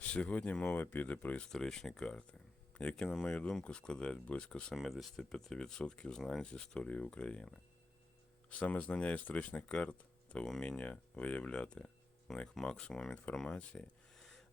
Сьогодні мова піде про історичні карти, які, на мою думку, складають близько 75% знань з історії України. Саме знання історичних карт та вміння виявляти в них максимум інформації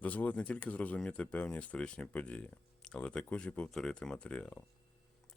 дозволить не тільки зрозуміти певні історичні події, але також і повторити матеріал.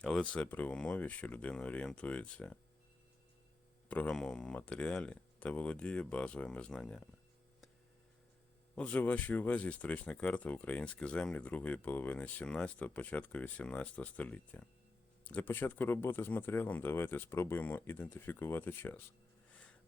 Але це при умові, що людина орієнтується в програмовому матеріалі та володіє базовими знаннями. Отже, вашій увазі історична карта українські землі другої половини 17-го, початку 18 століття. Для початку роботи з матеріалом давайте спробуємо ідентифікувати час.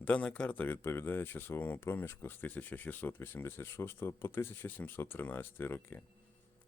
Дана карта відповідає часовому проміжку з 1686 по 1713 роки.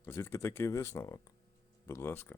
Звідки такий висновок? Будь ласка.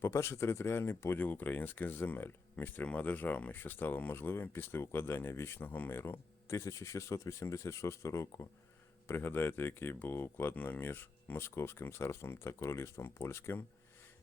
По-перше, територіальний поділ українських земель між трьома державами, що стало можливим після укладання вічного миру 1686 року, пригадаєте, який було укладено між Московським царством та Королівством Польським,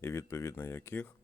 і відповідно яких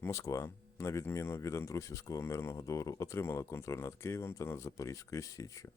Москва, на відміну від Андрусівського мирного договору, отримала контроль над Києвом та над Запорізькою Січчю.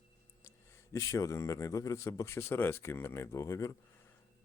І ще один мирний договір це Бахчисарайський мирний договір,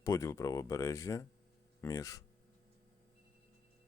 поділ правобережжя між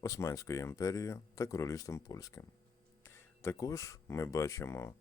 Османською імперією та Королівством Польським. Також ми бачимо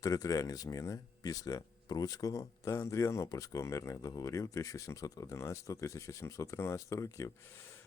територіальні зміни після Пруцького та Андріанопольського мирних договорів 1711-1713 років,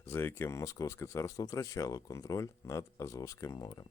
за яким Московське царство втрачало контроль над Азовським морем.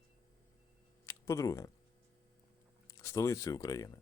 По-друге, столиці України.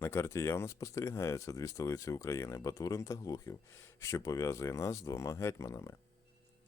На карті явно спостерігаються дві столиці України Батурин та Глухів, що пов'язує нас з двома гетьманами.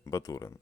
Батурин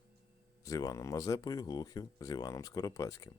з Іваном Мазепою, Глухів з Іваном Скоропадським.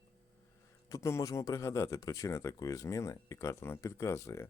Тут ми можемо пригадати причини такої зміни, і карта нам підказує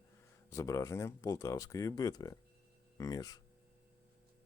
зображенням Полтавської битви між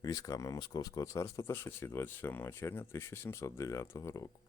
військами Московського царства та Швеції 27 червня 1709 року.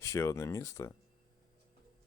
Ще одне місто,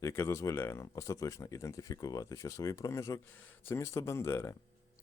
яке дозволяє нам остаточно ідентифікувати часовий проміжок, це місто Бендери,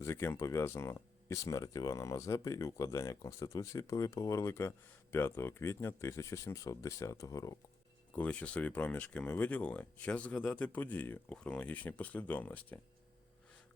з яким пов'язано і смерть Івана Мазепи, і укладання Конституції Пилипа Орлика 5 квітня 1710 року. Коли часові проміжки ми виділили, час згадати події у хронологічній послідовності.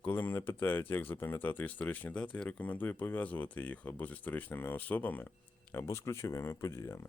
Коли мене питають, як запам'ятати історичні дати, я рекомендую пов'язувати їх або з історичними особами, або з ключовими подіями.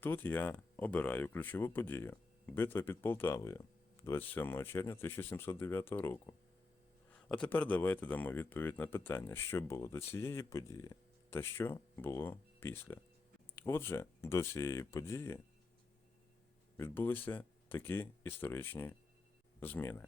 Тут я обираю ключову подію битва під Полтавою 27 червня 1709 року. А тепер давайте дамо відповідь на питання, що було до цієї події та що було після. Отже, до цієї події відбулися такі історичні зміни.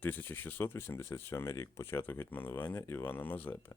1687 рік початок гетьманування Івана Мазепи.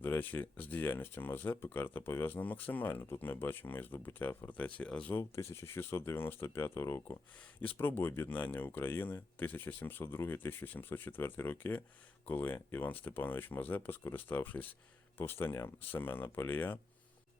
До речі, з діяльністю Мазепи карта пов'язана максимально. Тут ми бачимо і здобуття фортеці Азов 1695 року, і спробу об'єднання України 1702-1704 роки, коли Іван Степанович Мазепа, скориставшись повстанням Семена Полія,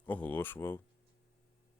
оголошував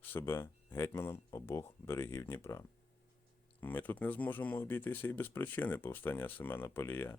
себе гетьманом обох берегів Дніпра. Ми тут не зможемо обійтися і без причини повстання Семена Полія,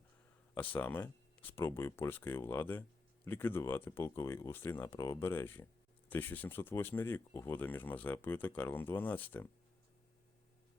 а саме спробою польської влади ліквідувати полковий устрій на правобережжі. 1708 рік угода між Мазепою та Карлом XII,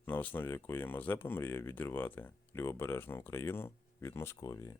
на основі якої Мазепа мріяв відірвати лівобережну Україну від Московії.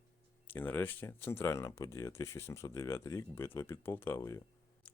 І нарешті центральна подія 1709 рік битва під Полтавою,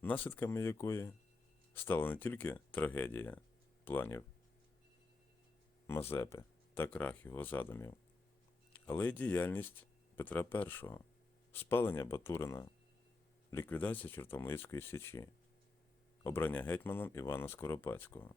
наслідками якої стала не тільки трагедія планів Мазепи та крах його задумів, але й діяльність Петра І, спалення Батурина, ліквідація Чортомлицької січі, обрання гетьманом Івана Скоропадського.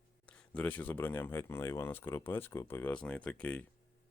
До речі, з обранням гетьмана Івана Скоропадського пов'язаний такий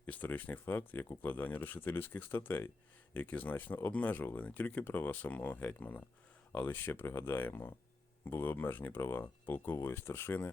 історичний факт, як укладання решетилівських статей, які значно обмежували не тільки права самого гетьмана, але ще пригадаємо, були обмежені права полкової старшини.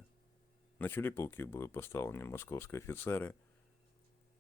На чолі полків були поставлені московські офіцери.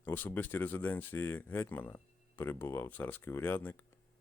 В особистій резиденції гетьмана перебував царський урядник.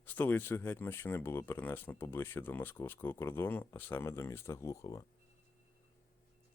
Столицю Гетьманщини було перенесено поближче до московського кордону, а саме до міста Глухова.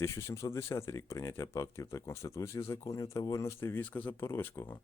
1710 рік прийняття пактів та конституції законів та вольностей війська Запорозького,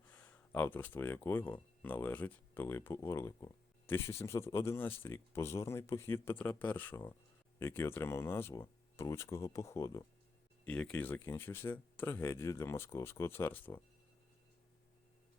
авторство якого належить Пилипу Орлику. 1711 рік позорний похід Петра І, який отримав назву Пруцького походу і який закінчився трагедією для Московського царства.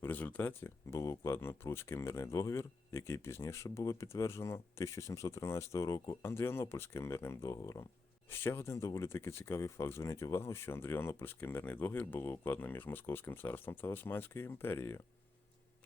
В результаті було укладено Прудський мирний договір, який пізніше було підтверджено 1713 року Андріанопольським мирним договором. Ще один доволі таки цікавий факт. Зверніть увагу, що Андріанопольський мирний договір було укладено між Московським царством та Османською імперією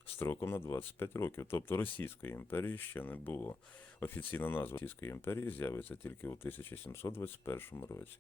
строком на 25 років, тобто Російської імперії ще не було. Офіційна назва Російської імперії з'явиться тільки у 1721 році.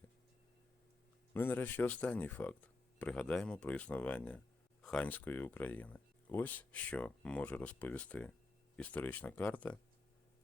Ну і нарешті останній факт. Пригадаємо про існування ханської України. Ось що може розповісти історична карта,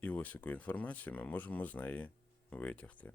і ось яку інформацію ми можемо з неї витягти.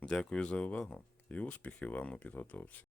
Дякую за увагу і успіхів вам у підготовці.